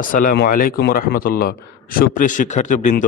আসসালামু আলাইকুম রহমতুল্লাহ সুপ্রিয় শিক্ষার্থীবৃন্দ,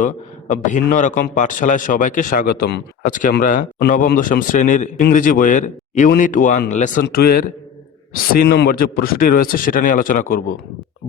ভিন্ন রকম পাঠশালায় সবাইকে স্বাগতম। আজকে আমরা নবম, দশম শ্রেণির ইংরেজি বইয়ের ইউনিট ওয়ান, লেসন টু এর সি নম্বর যে প্রশ্নটি রয়েছে সেটা নিয়ে আলোচনা করব।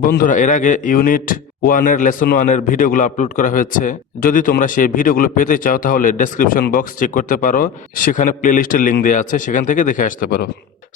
বন্ধুরা, এর আগে ইউনিট ওয়ানের লেসন ওয়ানের ভিডিওগুলো আপলোড করা হয়েছে। যদি তোমরা সেই ভিডিওগুলো পেতে চাও, তাহলে ডেসক্রিপশন বক্স চেক করতে পারো। সেখানে প্লেলিস্টের লিঙ্ক দেওয়া আছে, সেখান থেকে দেখে আসতে পারো।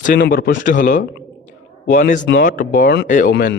সি নম্বর প্রশ্নটি হলো, one is not born a women.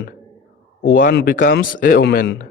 One becomes a woman.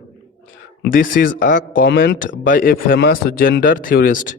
This is a comment by a famous gender theorist.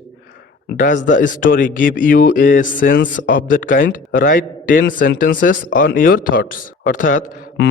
Does the story give you a sense of that kind? Write 10 sentences on your thoughts. অর্থাৎ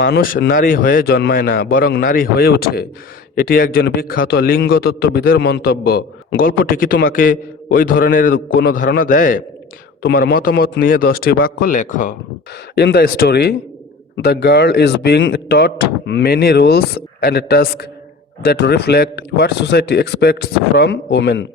মানুষ নারী হয়ে জন্মায় না বরং নারী হয়ে ওঠে এটি একজন বিখ্যাত লিঙ্গ তত্ত্ববিদের মন্তব্য গল্পটি কি তোমাকে ওই ধরনের কোনো ধারণা দেয় তোমার মতামত নিয়ে দশটি বাক্য লেখ in the story The girl is being taught many rules and tasks that reflect what society expects from women.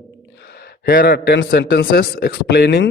Here are 10 sentences explaining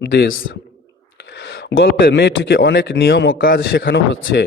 this. গল্পে মেয়েটিকে অনেক নিয়ম ও কাজ শেখানো হচ্ছে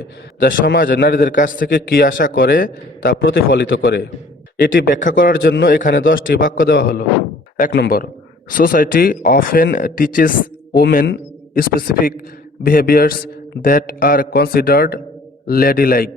যা সমাজ নারীদের কাছ থেকে কি আশা করে তা প্রতিফলিত করে এটি ব্যাখ্যা করার জন্য এখানে দশটি বাক্য দেওয়া হলো এক নম্বর society often teaches women specific behaviours that are considered lady like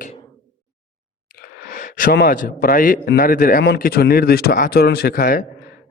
সমাজ প্রায়ই নারীদের এমন কিছু নির্দিষ্ট আচরণ শেখায়,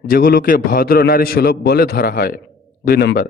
যেগুলোকে ভদ্র নারী সুলভ বলে ধরা হয়। দুই নম্বর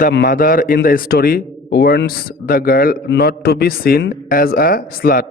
the mother in the story wants the girl not to be seen as a slut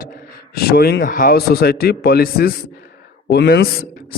showing how society polices women's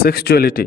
sexuality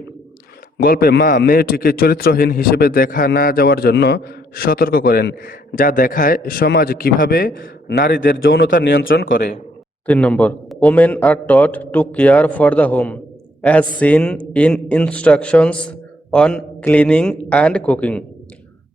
গল্পে মা মেয়েটিকে চরিত্রহীন হিসেবে দেখা না যাওয়ার জন্য সতর্ক করেন, যা দেখায় সমাজ কীভাবে নারীদের যৌনতা নিয়ন্ত্রণ করে। তিন নম্বর women are taught to care for the home as seen in instructions on cleaning and cooking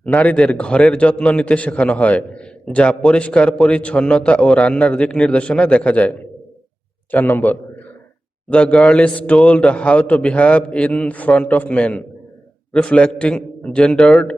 নারীদের ঘরের যত্ন নিতে শেখানো হয়, যা পরিষ্কার, পরিচ্ছন্নতা ও রান্নার দিক নির্দেশনা দেখা যায়। চার নম্বর The girl is told how to behave in front of men, reflecting gendered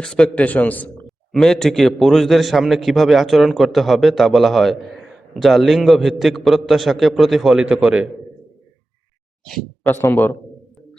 expectations. মেয়েটিকে পুরুষদের সামনে কীভাবে আচরণ করতে হবে তা বলা হয় যা লিঙ্গ ভিত্তিক প্রত্যাশাকে প্রতিফলিত করে। পাঁচ নম্বর।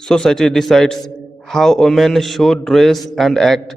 Society decides how women should dress and act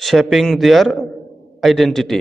shaping their identity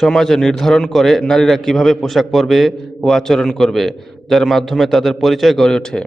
সমাজ নির্ধারণ করে নারীরা কীভাবে পোশাক পরবে ও আচরণ করবে, যার মাধ্যমে তাদের পরিচয় গড়ে ওঠে।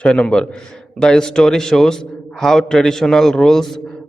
ছয় নম্বর, the story shows how traditional roles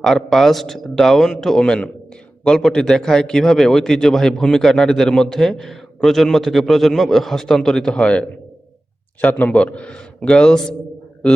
are passed down to women. গল্পটি দেখায় কীভাবে ঐতিহ্যবাহী ভূমিকা নারীদের মধ্যে প্রজন্ম থেকে প্রজন্ম হস্তান্তরিত হয়। সাত নম্বর, girls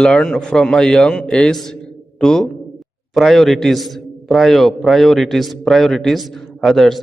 learn from a young age to prioritise, prio prioritise prioritise others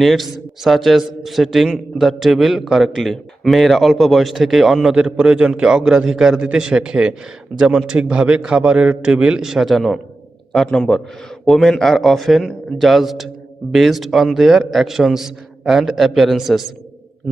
needs such as setting the table correctly মেয়েরা অল্প বয়স থেকেই অন্যদের প্রয়োজনকে অগ্রাধিকার দিতে শেখে, যেমন ঠিকভাবে খাবারের টেবিল সাজানো। আট নম্বর women are often judged based on their actions and appearances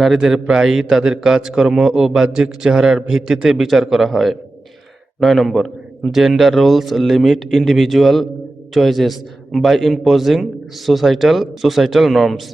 নারীদের প্রায়ই তাদের কাজকর্ম ও বাহ্যিক চেহারার ভিত্তিতে বিচার করা হয়। নয় নম্বর gender roles limit individual choices by imposing societal societal norms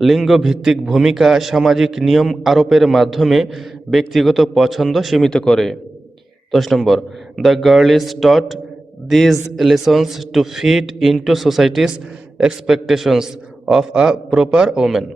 লিঙ্গ ভিত্তিক ভূমিকা সামাজিক নিয়ম আরোপের মাধ্যমে ব্যক্তিগত পছন্দ সীমিত করে। দশ নম্বর the girl is taught these lessons to fit into society's expectations of a proper women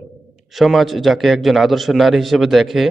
সমাজ যাকে একজন আদর্শ নারী হিসেবে দেখে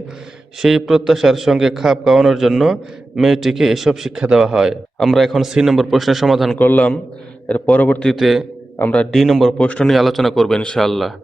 সেই প্রত্যাশার সঙ্গে খাপ খাওয়ানোর জন্য মেয়েটিকে এসব শিক্ষা দেওয়া হয়। আমরা এখন সি নম্বর প্রশ্নের সমাধান করলাম। এর পরবর্তীতে আমরা ডি নম্বর প্রশ্ন নিয়ে আলোচনা করব ইনশাআল্লাহ।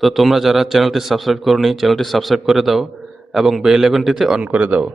তো তোমরা যারা চ্যানেলটি সাবস্ক্রাইব করনি, চ্যানেলটি সাবস্ক্রাইব করে দাও এবং বেল আইকনটিতে অন করে দাও।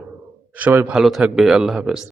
সবাই ভালো থাকবে। আল্লাহ হাফেজ।